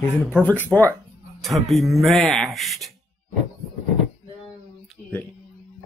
He's in the perfect spot to be mashed.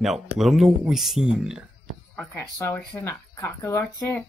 No, let him know what we seen. Okay, so we seen that cockroach here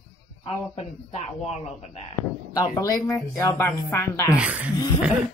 all up in that wall over there. Don't believe me? You're about to find out.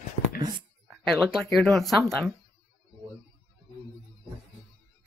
it looked like you were doing something.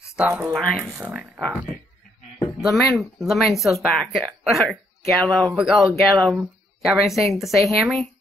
Stop lying to me. Oh. The man, the man says back. get him, go get him. You have anything to say, Hammy?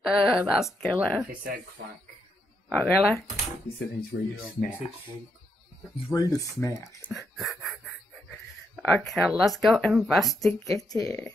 uh, that's killer. He said clunk. Oh, really? He said he's ready to smash. He's ready to smash. Okay, let's go investigate it.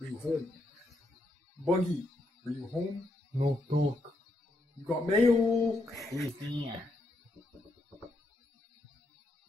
Are you home? Buggy, are you home? No, dog. You got mail. Who's there?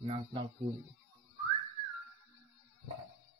Knock, knock, who?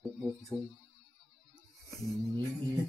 Don't know if he's home. Maybe,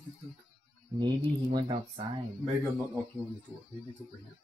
maybe he went outside. Maybe I'm not knocking on his door. Maybe it's over here.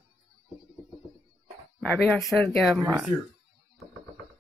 Maybe I should give him Maybe a, here.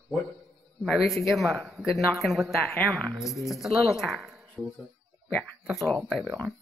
What? maybe you should give him a good knocking with that hammer. Just, just a little tap. Show. Yeah, just a little baby one.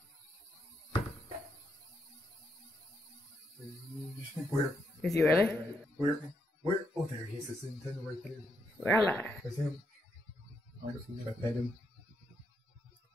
Where? Is he really? Where? Where? Oh, there he is. It's Nintendo right there. Really? That's him. I Should I pet him?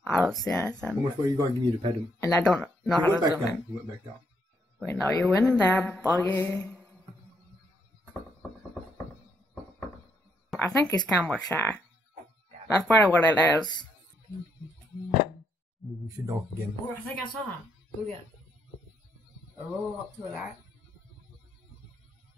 I don't see How anything. much money you gonna give me to pet him? And I don't know He how went to back zoom down. in. He went back down. We know you went in there, buggy. I think he's kind of shy. That's probably what it is. We should knock again. Oh, I think I saw him. Look at A roll up to that.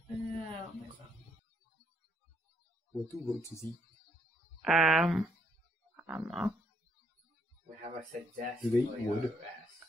Yeah, What do you want to see? Um, I don't know. We have a suggestion. Do they eat wood?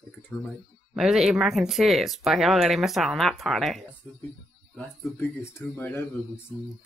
Like a termite? Maybe they eat mac and cheese, but he already missed out on that party. That's the, big, that's the biggest termite I've ever seen.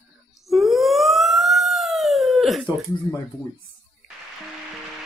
Stop using my voice.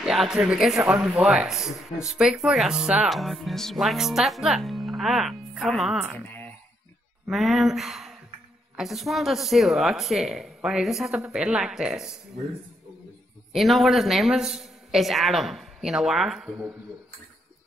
Yeah, to get your own voice. Speak for yourself. Like, step that up. Come on. Man, I just wanted to see Rochi, but he just had to be like this. You know what his name is? It's Adam. You know why?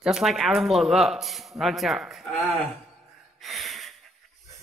Just like Adam LaRoche. No joke. Ah!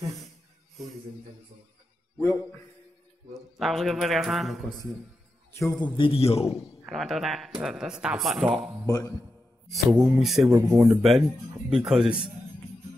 Who is Nintendo? Will. That was a good video, huh? I'm gonna see him. Kill the video. How do I do that? The, the stop button. Stop button. So when we say we're going to bed because it's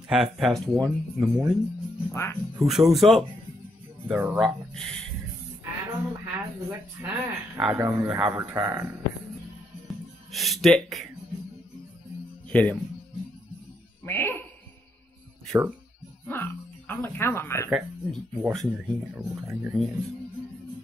half past one in the morning, What? who shows up? The Rock. Adam has returned. Adam, you have returned. Stick. Hit him. Me? Sure. No, I'm the cameraman. Okay. Washing your hands or washing your hands.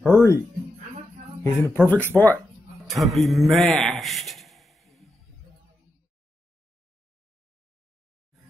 Hurry. I'm the cameraman. He's in the perfect spot to be mashed.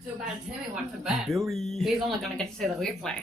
Too bad Timmy went to bed. Billy. He's only gonna get to see the replay.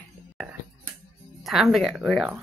Time to get real.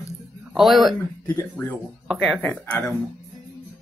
Oh wait, wait. Time to get real. Okay, okay. with Adam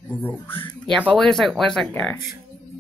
LaRoche. Yeah, but where's that? Where's that guy?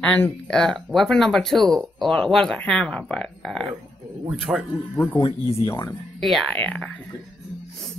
And uh, weapon number two, well, was a hammer, but uh, We try. we- We're going easy on him. yeah, yeah. Okay.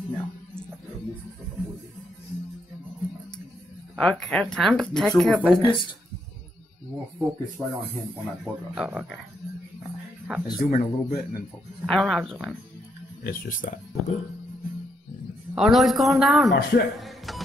Now. Okay, time to Make take sure care we're of business. focused. We want to focus right on him, on that bugger. Oh, okay. And zoom in a little bit and then focus. I don't know how to zoom in. It's just that. Oh no, he's going down. Oh shit!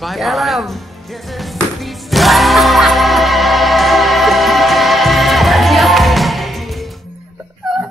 Get him.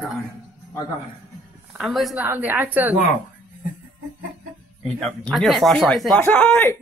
Got him. I got him. I'm losing out on the action. Whoa! you I need a can't see flashlight. anything. Flashlight!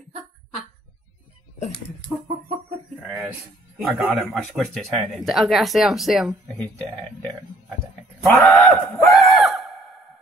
yes. I got him. I squished his head in. Okay, I see him, see him. He's dead. Dead. I think. Ah!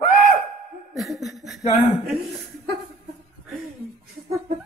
Ah! Ah!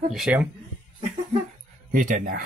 you see him? He's dead now.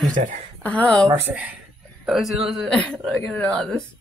He's dead. Oh, Mercy. listen, listen. Look at all this.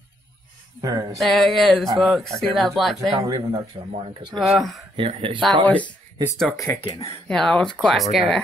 There he is. There he is, Uh, folks. okay, See we're that just- black we're just gonna thing? leave him there till the morning because Ugh. he, he's, that probably- was- he's still kicking. Yeah, that was quite So scary.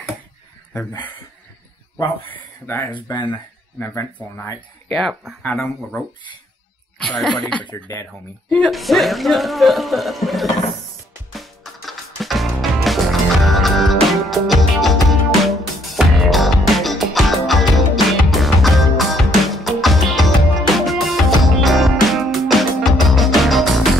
Um, Well, that has been an eventful night. Yep. Adam LaRoche. Sorry, buddy, but you're dead, homie. Yep.